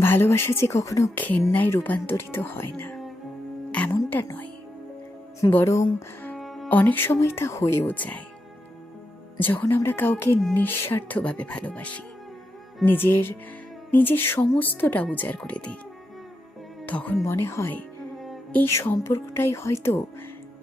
ভালোবাসা যে কখনো ঘেন্নায় রূপান্তরিত হয় না, এমনটা নয়। বরং অনেক সময় তা হয়েও যায়। যখন আমরা কাউকে নিঃস্বার্থভাবে ভালোবাসি, নিজের নিজের সমস্তটা উজাড় করে দিই, তখন মনে হয় এই সম্পর্কটাই হয়তো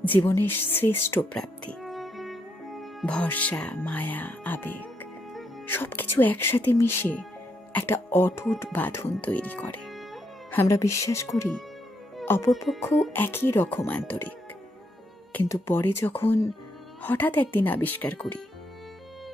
জীবনের শ্রেষ্ঠ প্রাপ্তি। ভরসা, মায়া, আবেগ, সবকিছু একসাথে মিশে একটা অটুট বাঁধন তৈরি করে। আমরা বিশ্বাস করি অপরপক্ষ একই রকম আন্তরিক। কিন্তু পরে যখন হঠাৎ একদিন আবিষ্কার করি,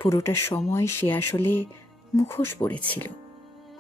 পুরোটা সময় সে আসলে মুখোশ পড়েছিল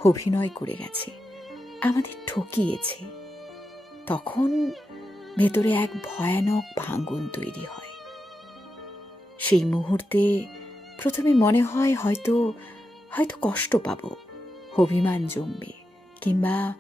অভিনয় করে গেছে, আমাদের ঠকিয়েছে। তখন ভেতরে এক ভয়ানক ভাঙ্গন তৈরি হয়। সেই মুহূর্তে প্রথমে মনে হয় হয়তো হয়তো কষ্ট পাবো। অভিমান জমবে কিংবা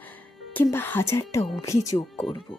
কিংবা হাজারটা অভিযোগ করব।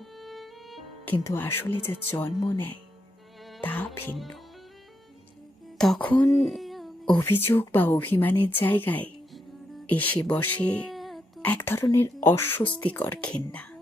কিন্তু আসলে যা জন্ম নেয়, তা ভিন্ন। তখন অভিযোগ বা অভিমানের জায়গায় এসে বসে এক ধরনের অস্বস্তিকর ঘেন্না।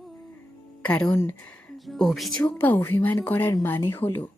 কারণ অভিযোগ বা অভিমান করার মানে হলো,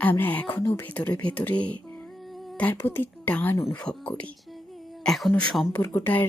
আমরা এখনও ভেতরে ভেতরে তার প্রতি টান অনুভব করি। এখনও সম্পর্কটার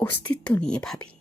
অস্তিত্ব নিয়ে ভাবি।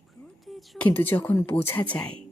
কিন্তু যখন বোঝা যায়,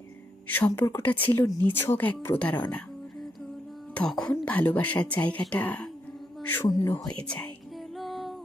সম্পর্কটা ছিল নিছক এক প্রতারণা, তখন ভালোবাসার জায়গাটা শূন্য হয়ে যায়।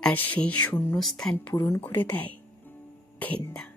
আর সেই শূন্যস্থান পূরণ করে দেয় ঘেন্না।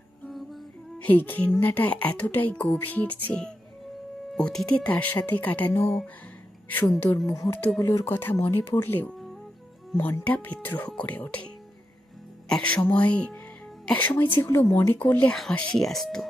এই ঘেন্নাটা এতটাই গভীর যে অতীতে তার সাথে কাটানো সুন্দর মুহূর্তগুলোর কথা মনে পড়লেও মনটা বিদ্রোহ করে ওঠে। এক সময় এক সময় যেগুলো মনে করলে হাসি আসতো,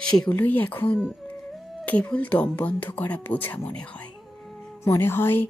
সেগুলোই এখন কেবল দম বন্ধ করা বোঝা মনে হয়। মনে হয়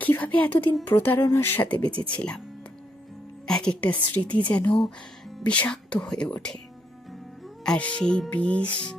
কীভাবে এতদিন প্রতারণার সাথে বেঁচেছিলাম। এক একটা স্মৃতি যেন বিষাক্ত হয়ে ওঠে। আর সেই বিষ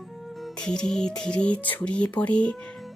ধীরে ধীরে ছড়িয়ে পড়ে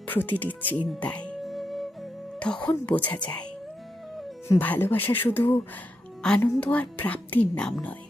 প্রতিটি চিন্তায়। তখন বোঝা যায়, ভালোবাসা শুধু আনন্দ আর প্রাপ্তির নাম নয়।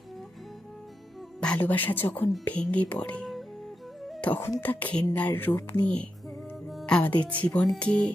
ভালোবাসা যখন ভেঙে পড়ে, তখন তা ঘেন্নার রূপ নিয়ে আমাদের জীবনকে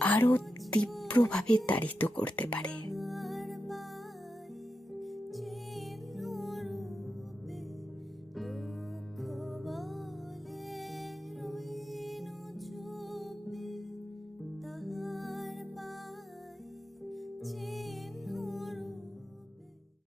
আরও তীব্রভাবে তাড়িত করতে পারে।